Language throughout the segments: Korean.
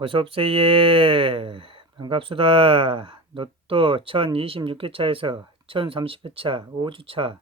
어서옵세요. 반갑수다. 로또 1026회차에서 1030회차 5주차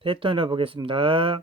패턴을 보겠습니다.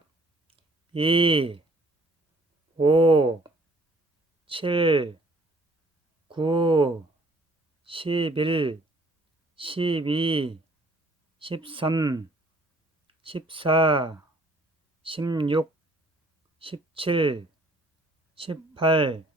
2, 5, 7, 9, 11, 12, 13, 14, 16, 17, 18,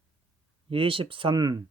23,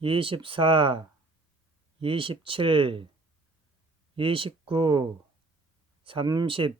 24, 27, 29, 30,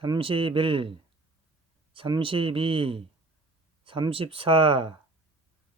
31, 32, 34,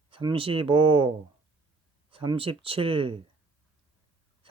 35, 37,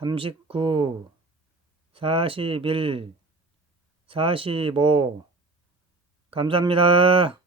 39, 41, 45. 감사합니다.